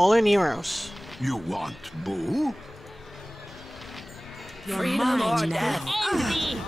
All in Euros. You want Boo? You're Freedom mine or now. death. Envy!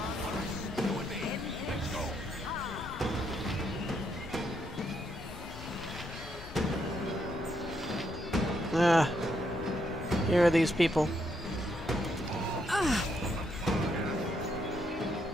Ah. Here are these people.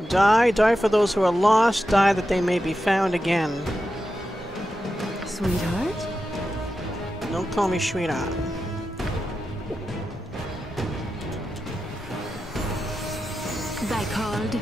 Die, die for those who are lost, die that they may be found again. Sweetheart? Don't call me sweetheart. Thy called.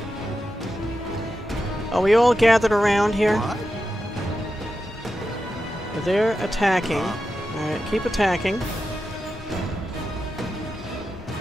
Are we all gathered around here? What? They're attacking. Alright, keep attacking.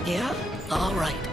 Yeah? All right.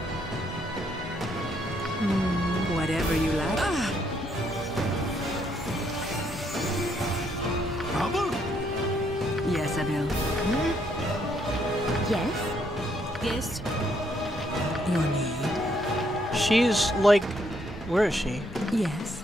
Hmm, whatever you like. Ah, Yes? Yes. Your need. She's like... Where is she? Yes.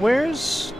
Where's...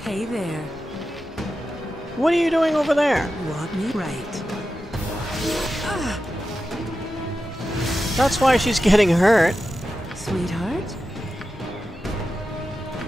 Hey there. What are you doing over there? Want me right. That's why she's getting hurt. Sweetheart?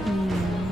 Hmm.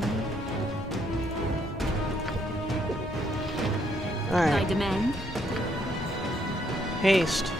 I Alright, demand. haste.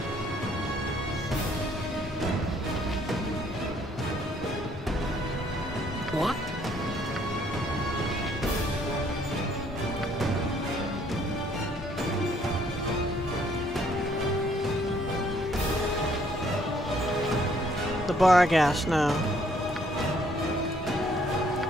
The Barghest, no.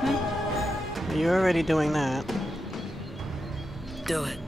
Hmm? You're already doing that. Do it.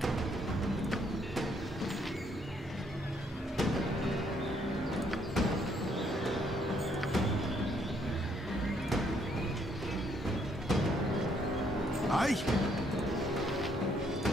Aye.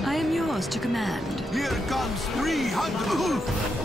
I am yours to command. Here comes 300.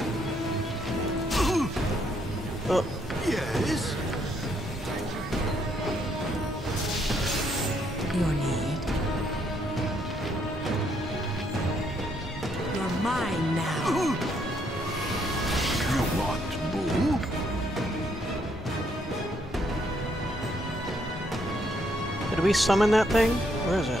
summon that thing? Where is it?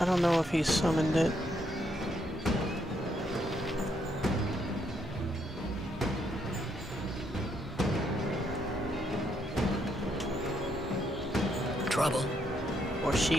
I don't know if he summoned it.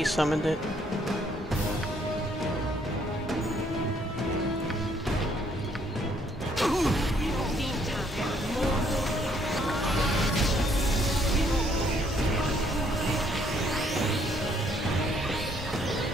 Summoned it.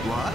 What?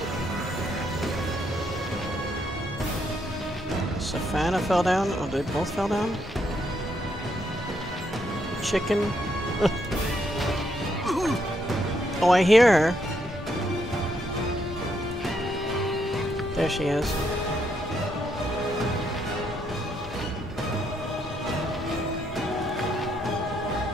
Safana fell down? Oh, they both fell down? Chicken? oh, I hear her. She is.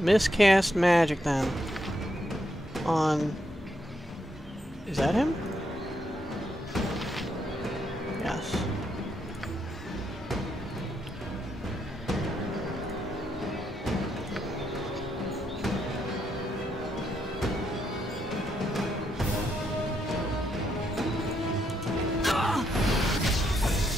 Miscast magic then. On... Is that him?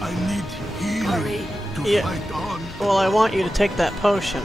I need healing Hurry. to Yeah. fight on. Well, I want you to take that potion.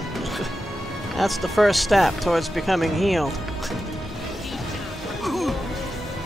That's the first step towards becoming healed.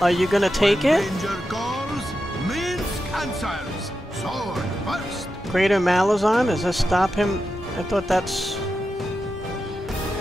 Are you gonna take When it? Ranger calls, means cancers. Sword first. Greater Malison? Does this stop him I thought that's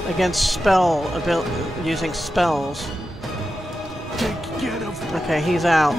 against spell abil using spells. Take care of Okay, he's out.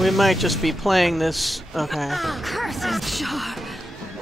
We might just be playing this. Okay. Ah, Curses, Jar.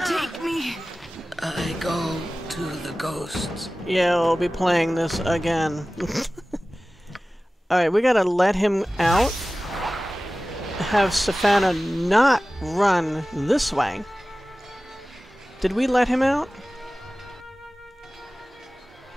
Take me. I go to the ghosts. Yeah, we'll be playing this again. Alright, we gotta let him out. Have Safana not run this way. Did we let him out?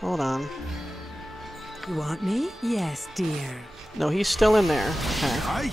Hold on. You want me? Yes, dear. No, he's still in there. Okay.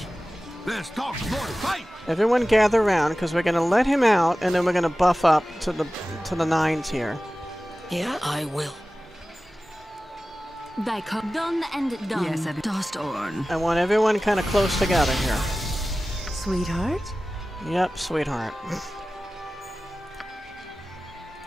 Let's talk more fight. Everyone gather around, because we're gonna let him out, and then we're gonna buff up to the to the nines here. Yeah, I will. Thy co- done and done. Yes, I've Dust Orn. I want everyone kind of close together here. Sweetheart? Yep, sweetheart.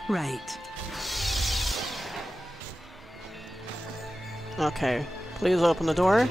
Right. Okay. Please open the door.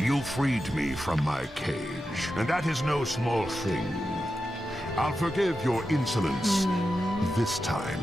You freed me from my cage, and that is no small thing. I'll forgive your insolence hmm. this time.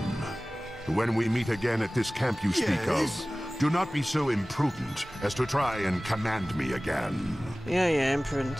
When we meet again at this camp you speak Yes? of, do not be so imprudent as to try and command me again. Yeah, yeah, imprudent.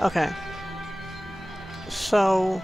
Okay. So...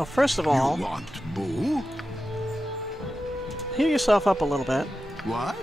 Oh, first of all, You want Boo? heal yourself up a little bit. What?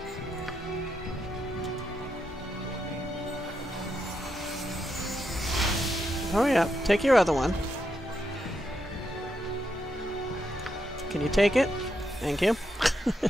Oh, Hurry up. Take your other one. Can you take it? Thank you.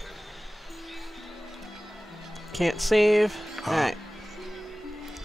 Can't save. Alright.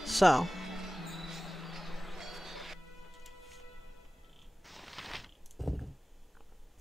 So.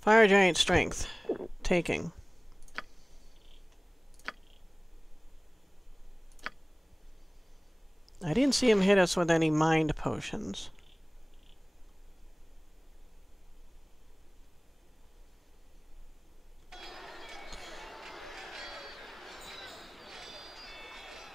Fire Giant Strength. Taking. I didn't see him hit us with any mind potions.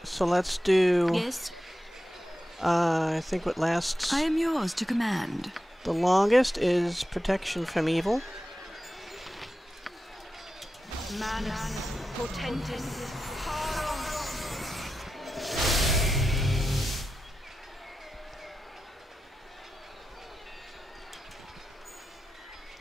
So let's do, Yes. uh, I think what lasts I am yours to command. the longest is Protection from Evil. Manus potentis.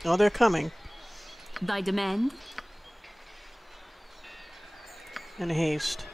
Oh, they're coming. Thy demand. In haste.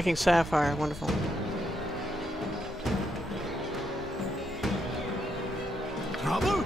Attacking Sapphire. Wonderful. Trouble?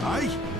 Aye.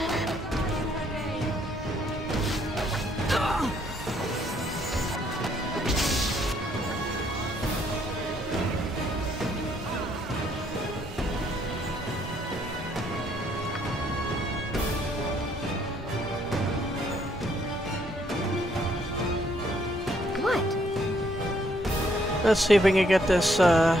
Let's see if we can get this, uh,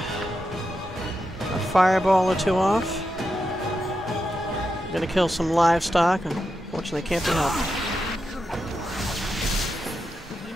a fireball or two off. I'm Gonna kill some livestock, unfortunately can't be helped.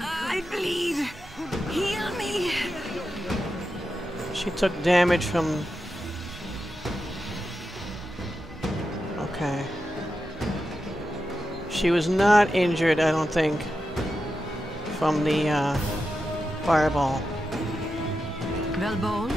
I bleed. Heal me. She took damage from... Okay. She was not injured, I don't think, from the, uh, fireball. Velbol?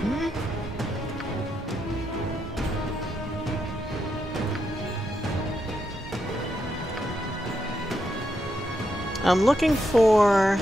Hmm? I'm looking for...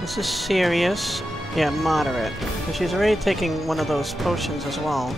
This is serious. Yeah, moderate. She's already taking one of those potions as well.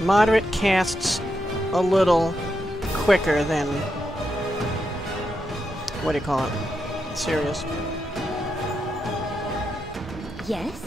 Moderate casts a little quicker than what do you call it? Serious. Yes?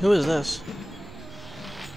Who is this?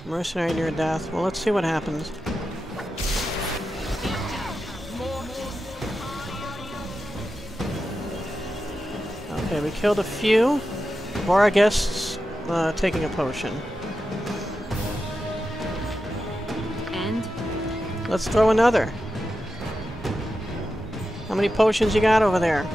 Mercenary near death. Well, let's see what happens. Okay, we killed a few. Vargas uh, taking a potion. Let's throw another. How many potions you got over there?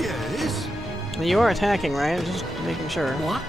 Yes? You are attacking, right? I'm just making sure. What?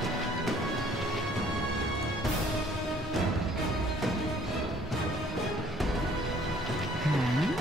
Hmm.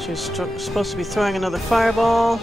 She's supposed to be throwing another fireball.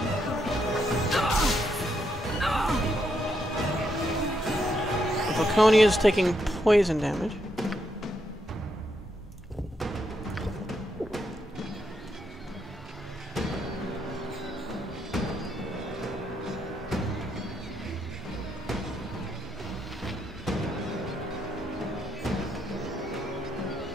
Viconia is taking poison damage.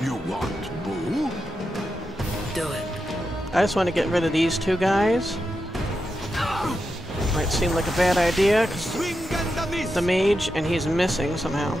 You want Boo? Do it. I just want to get rid of these two guys. Might seem like a bad idea. 'Cause Swing and a miss! The mage, and he's missing somehow.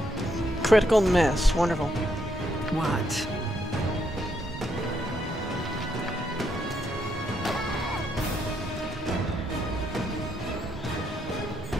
Critical miss. Wonderful. What?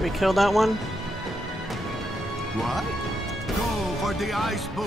We kill that one? What? Go for the ice, Boo!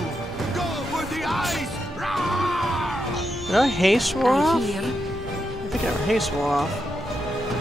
Go for the ice! Roar! Did our haste wore I off? hear. I think our haste wore off.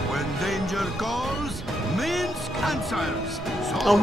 When danger calls, Minsc answers. Sword Oh,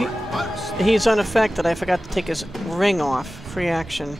he-. He's unaffected. I forgot to take his ring off. Free action.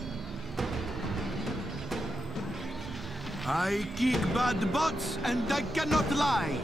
I kick bad butts and I cannot lie.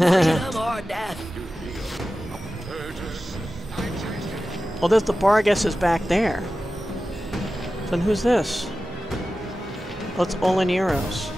Or death. Oh, there's the Barghest is back there. Then who's this? Oh, it's Olaniros.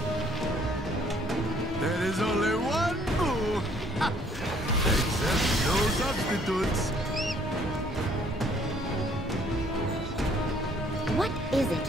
There is only one substitutes. What is it?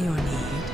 Your need.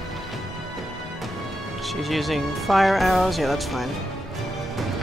She's using fire arrows. Yeah, that's fine.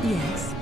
Yes.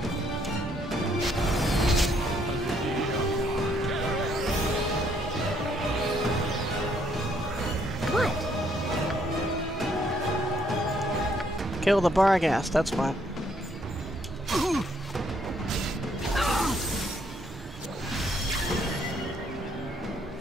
Kill the Barghest. That's what.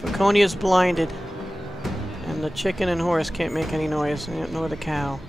Viconia's blinded. And the chicken and horse can't make any noise, nor the cow.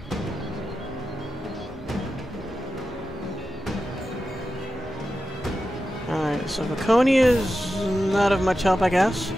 Alright, so Viconia's not of much help, I guess.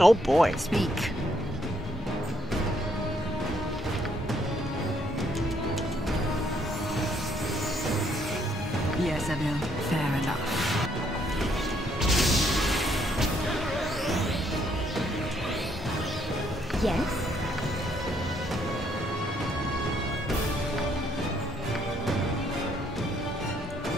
Oh boy. Speak. Yes, Fair enough. Yes?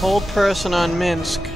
Hold person on Minsc.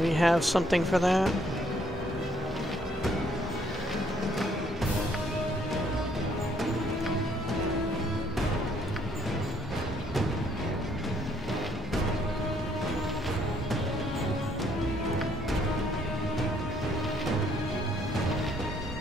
We have something for that?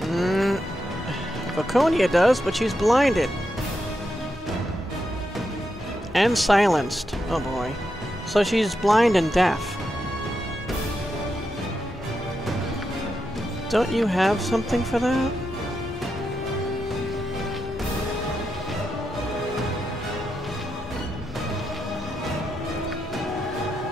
Mm, Viconia does, but she's blinded. And silenced. Oh boy. So she's blind and deaf. Don't you have something for that?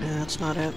Yeah, that's not it.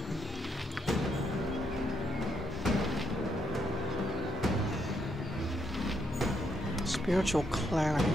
Spiritual clarity.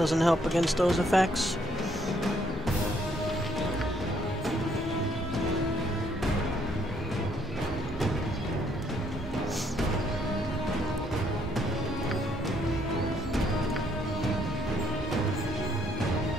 Doesn't help against those effects.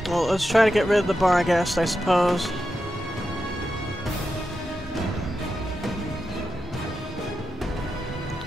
Well, let's try to get rid of the Barghest, I suppose.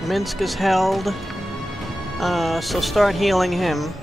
Minsc is held. Uh, so start healing him.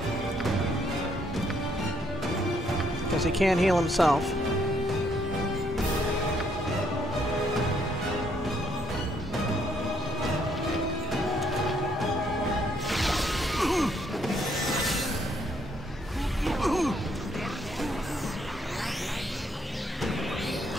Because he can't heal himself.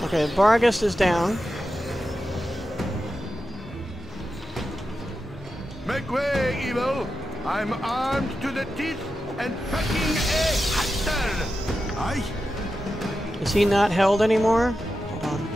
Okay, Barghest is down. Make way, evil! I'm armed to the teeth and packing a hunter! Aye? Is he not held anymore? Hold on.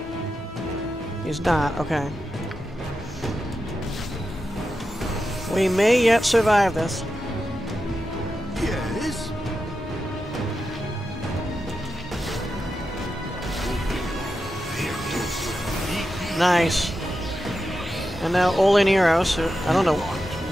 He's not, okay. We may yet survive this. Yes? Nice. And now Olaniros, uh, I don't know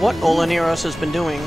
what Olaniros has been doing.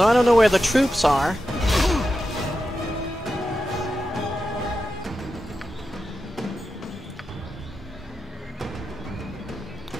Though I don't know where the troops are.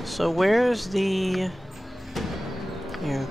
So where's the... Here.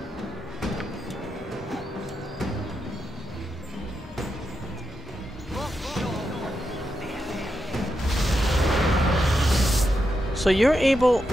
So you're able...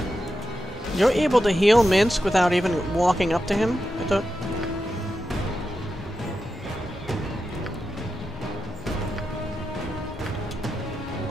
You're able to heal Minsc without even walking up to him? I thought...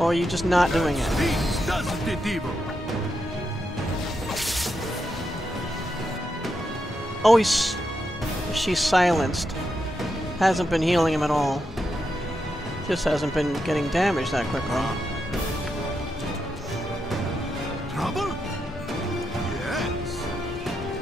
Or are you just not doing it? Stings, doesn't it, evil? Oh, he's... She's silenced. Hasn't been healing him at all. Just hasn't been getting damaged that quickly. Trouble? Yes.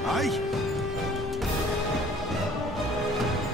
Aye?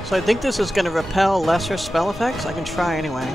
So I think this is going to repel lesser spell effects. I can try anyway.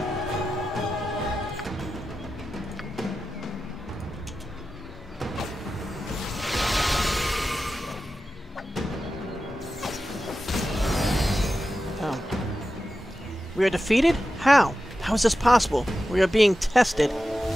We are defeated? How? How is this possible? We are being tested.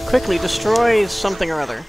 Quickly, destroy something or other.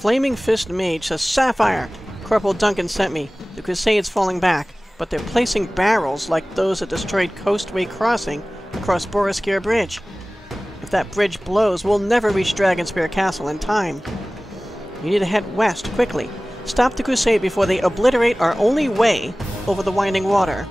Flaming Fist Mage says, Sapphire! Corporal Duncan sent me. The Crusades falling back, but they're placing barrels like those that destroyed Coastway Crossing across Boareskyr Bridge. If that bridge blows, we'll never reach Dragonspear Castle in time. You need to head west, quickly. Stop the Crusade before they obliterate our only way over the winding water.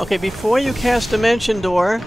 Okay, before you cast Dimension Door,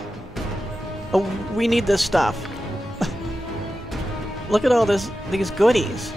oh, we need this stuff. Look at all this these goodies.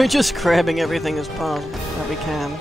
We're just grabbing everything as possible that we can.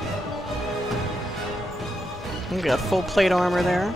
We got full plate armor there.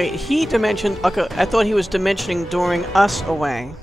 Wait, he dimensioned. Okay, I thought he was dimensioning during us away.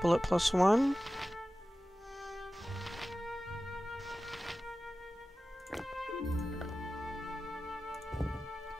Bullet plus one.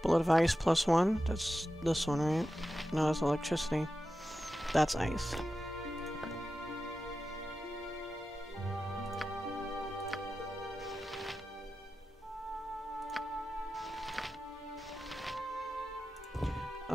Bullet of ice plus one. That's this one, right? No, that's electricity. That's ice.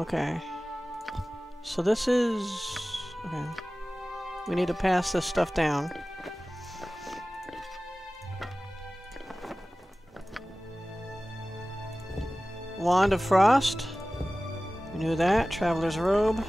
Okay. So this is... Okay. We need to pass this stuff down. Wand of Frost. We knew that. Traveler's Robe.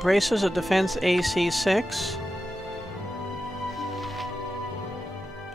Bracers of Defense AC 6.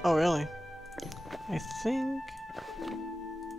Oh, really? I think...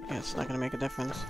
Yeah, it's not gonna make a difference.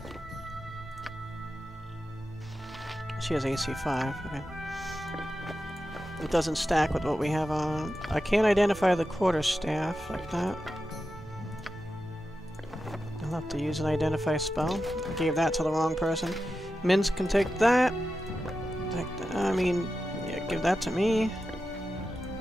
She has AC 5, okay. It doesn't stack with what we have on. I can't identify the quarterstaff like that. I'll have to use an identify spell. I gave that to the wrong person. Minsc can take that. Take that. I mean, yeah, give that to me.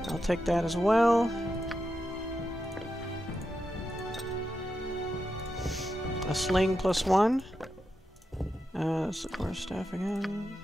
I'll take that as well. A sling plus one. Uh, that's the quarterstaff again.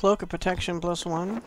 Cloak of Protection plus one.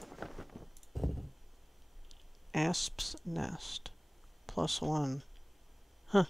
Asp's Nest plus one. Huh.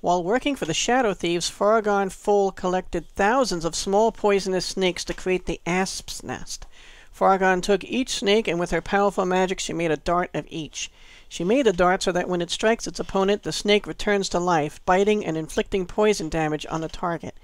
While working for the Shadow Thieves, Faragon Full collected thousands of small poisonous snakes to create the Asp's Nest. Faragon took each snake, and with her powerful magic, she made a dart of each. She made the dart so that when it strikes its opponent, the snake returns to life, biting and inflicting poison damage on the target.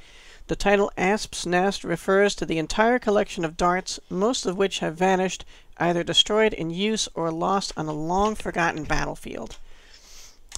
The title Asp's Nest refers to the entire collection of darts, most of which have vanished, either destroyed in use or lost on a long forgotten battlefield.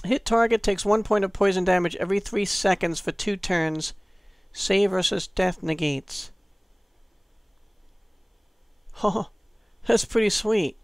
Hit target takes one point of poison damage every three seconds for two turns. Save versus death negates. Oh, that's pretty sweet.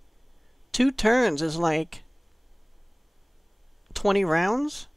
Two turns is like 20 rounds?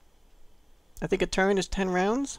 I think a turn is 10 rounds?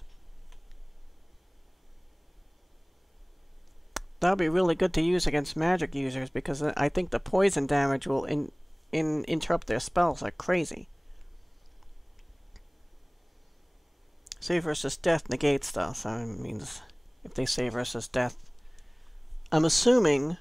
That would be really good to use against magic users because I think the poison damage will in, in interrupt their spells like crazy. Save versus death negates though, so it means if they save versus death. I'm assuming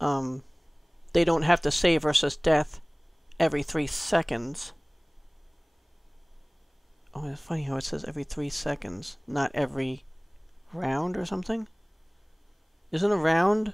um, they don't have to save versus death every three seconds. Oh, it's funny how it says every three seconds, not every round or something. Isn't a round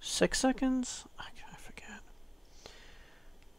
six seconds? I, I forget.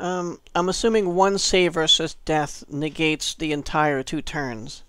Um, I'm assuming one save versus death negates the entire two turns.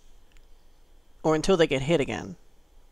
Or until they get hit again.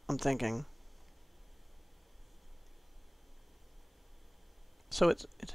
I'm thinking. So it's it,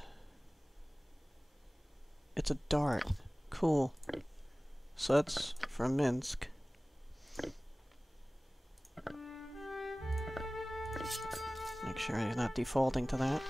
it's a dart. Cool. So that's from Minsc. Make sure he's not defaulting to that.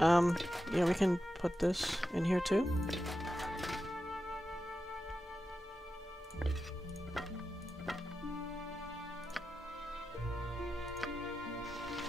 Um, yeah, we can put this in here too.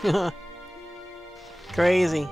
Crazy.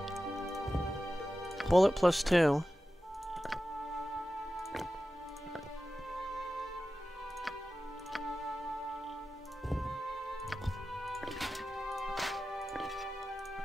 Bullet plus two.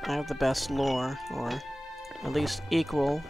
I have the best lore, or at least equal.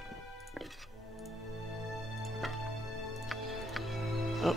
Oh,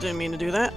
didn't mean to do that.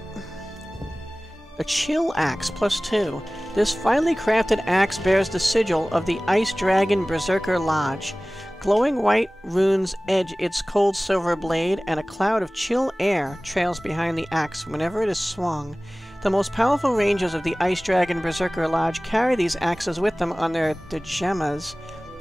A chill axe plus two. This finely crafted axe bears the sigil of the Ice Dragon Berserker Lodge. Glowing white runes edge its cold silver blade, and a cloud of chill air trails behind the axe whenever it is swung. The most powerful rangers of the Ice Dragon Berserker Lodge carry these axes with them on their digemas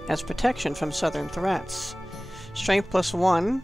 as protection from southern threats. Strength plus one.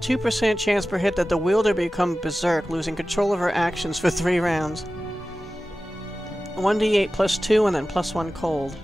2% chance per hit that the wielder become berserk, losing control of her actions for three rounds. 1d8 plus 2 and then plus 1 cold.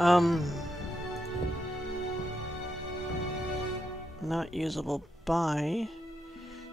Um... Not usable by...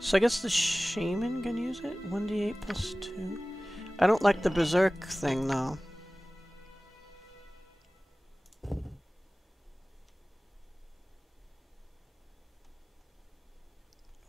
So I guess the shaman can use it? 1d8 plus 2. I don't like the berserk thing though.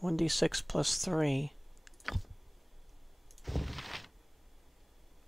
One D six plus three.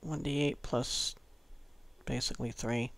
One D eight plus basically three.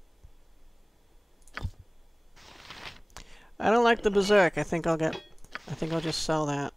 I don't like the berserk. I think I'll get I think I'll just sell that.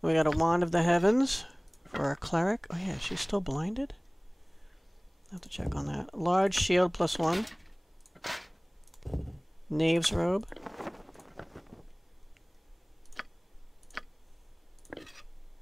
We got a Wand of the Heavens for our Cleric. Oh yeah, she's still blinded? I have to check on that. Large shield plus 1. Knave's Robe.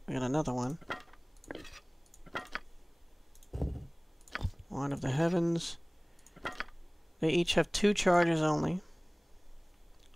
We got another one. Wand of the Heavens. They each have two charges only.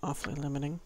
Awfully limiting.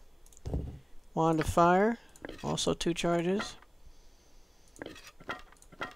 Wand of Fire. Also two charges.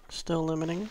Still limiting.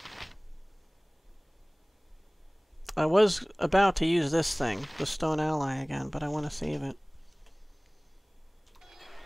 I was about to use this thing, the Stone Ally again, but I want to save it.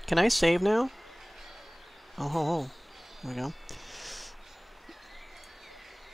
Can I save now? Oh, ho, ho. There we go.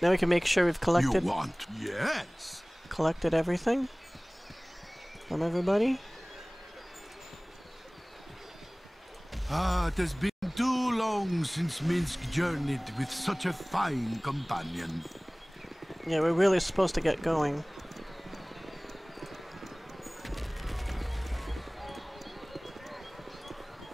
Now we can make sure we've collected You want? Yes. collected everything from everybody. Ah, it has been too long since Minsc journeyed with such a fine companion. Yeah, we're really supposed to get going.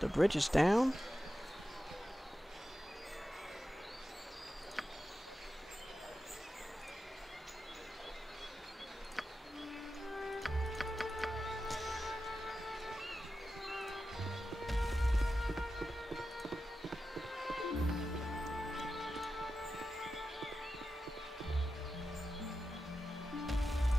The bridge is down?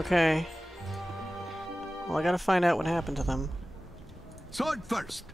Okay. Well, I gotta find out what happened to them. Sword first.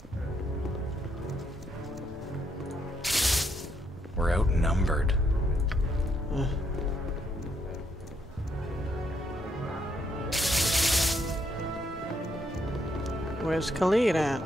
We're outnumbered. Where's Khalid at?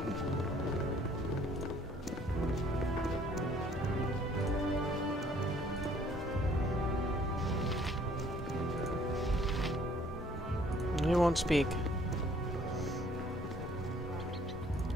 Speak.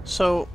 So...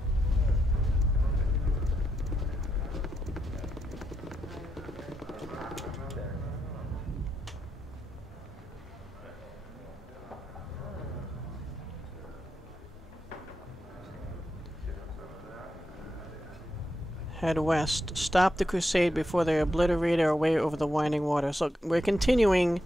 Head west. Stop the crusade before they obliterate our way over the winding water. So we're continuing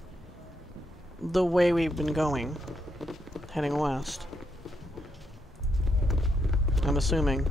the way we've been going. Heading west. I'm assuming.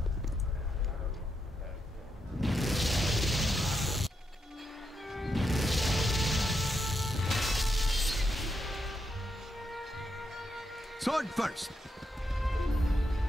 Sword first.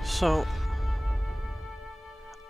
So...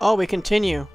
Oh, we continue.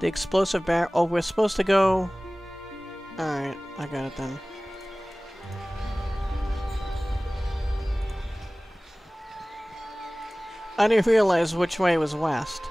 The explosive bar- Oh, we're supposed to go... Alright, I got it then. I didn't realize which way was west.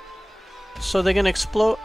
So they're gonna explode...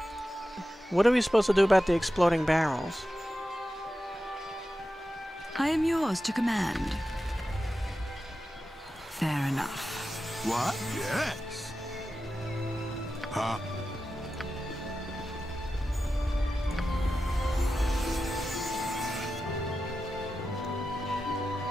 What are we supposed to do about the exploding barrels? I am yours to command. Fair enough. What? Yes. Huh?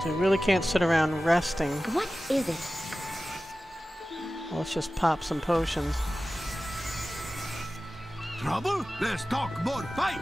So we really can't sit around resting. What is it? Well, let's just pop some potions. Trouble? Let's talk more fight.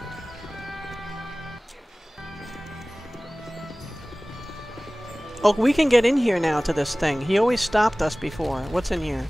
Oh, we can get in here now to this thing. He always stopped us before. What's in here?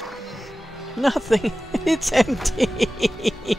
Nothing. it's empty.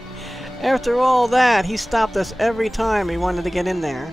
After all that, he stopped us every time we wanted to get in there.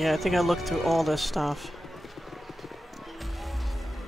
Yeah, I think I looked through all this stuff.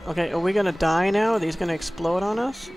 Okay, are we gonna die now? Are these gonna explode on us?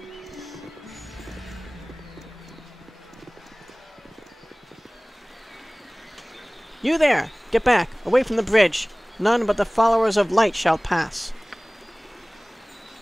You there! Get back! Away from the bridge! None but the followers of light shall pass.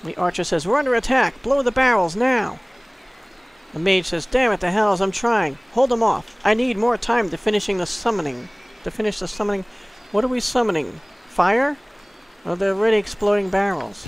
The archer says, We're under attack! Blow the barrels, now! The mage says, Damn it, the hells, I'm trying. Hold them off. I need more time to finishing the summoning. To finish the summoning. What are we summoning? Fire? Well, they're already exploding barrels?